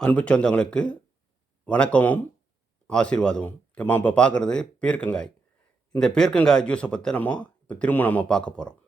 அன்பு சொந்தங்களுக்கு வணக்கமும் ஆசீர்வாதமும். நம்ம இப்போ பார்க்குறது பீர்க்கங்காய். இந்த பீர்க்கங்காய் ஜூஸை பற்றி நம்ம இப்போ திரும்ப நம்ம பார்க்க போகிறோம்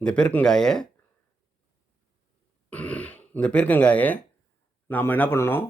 இந்த பீர்க்கங்காயை இந்த பீர்க்கங்காயை நாம் என்ன பண்ணணும்?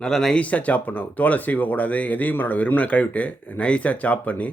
நல்லா நைஸாக சாப் பண்ணணும். தோலை சீவக்கூடாது எதையும் என்னோடய வெறுமனை கழுவிட்டு நைஸாக சாப் பண்ணி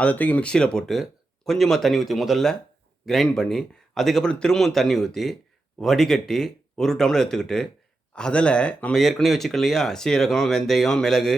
அதை தூக்கி மிக்சியில் போட்டு கொஞ்சமாக தண்ணி ஊற்றி முதல்ல கிரைண்ட் பண்ணி அதுக்கப்புறம் திரும்பவும் தண்ணி ஊற்றி வடிகட்டி ஒரு டம்ளர் எடுத்துக்கிட்டு அதில் நம்ம ஏற்கனவே வச்சுக்கோ இல்லையா? சீரகம் வெந்தயம் மிளகு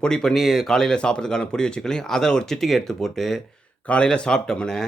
பொடி பண்ணி காலையில் சாப்பிட்றதுக்கான பொடி வச்சுக்கலையும் அதில் ஒரு சிட்டிகை எடுத்து போட்டு காலையில் சாப்பிட்டோம்னே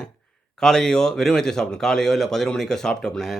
காலையிலையோ வெறும் வச்சு சாப்பிடணும். காலையோ இல்லை பதினொரு மணிக்கோ சாப்பிட்டோம்னே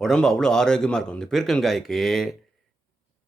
உடம்பு அவ்வளோ ஆரோக்கியமாக இருக்கும். இந்த பீர்க்கங்காய்க்கு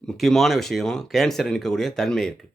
முக்கியமான விஷயம் கேன்சர் நிற்கக்கூடிய தன்மை இருக்குது.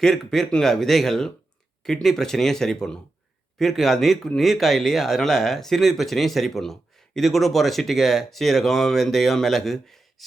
கீர்க்கு பீர்க்கங்காய் விதைகள் கிட்னி பிரச்சனையும் சரி பண்ணும். பீர்க்கு அது நீர் நீர்க்காய் இல்லையா? அதனால் சிறுநீர் பிரச்சனையும் சரி பண்ணும். இது கூட போகிற சிட்டிகை சீரகம் வெந்தயம் மிளகு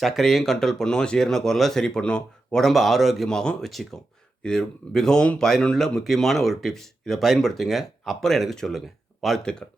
சர்க்கரையும் கண்ட்ரோல் பண்ணும் சீரண குரலை சரி பண்ணும் உடம்ப ஆரோக்கியமாகவும் வச்சுக்கும். இது மிகவும் பயனுள்ள முக்கியமான ஒரு டிப்ஸ் இதை பயன்படுத்துங்க. அப்புறம் எனக்கு சொல்லுங்கள் வாழ்த்துக்கள்.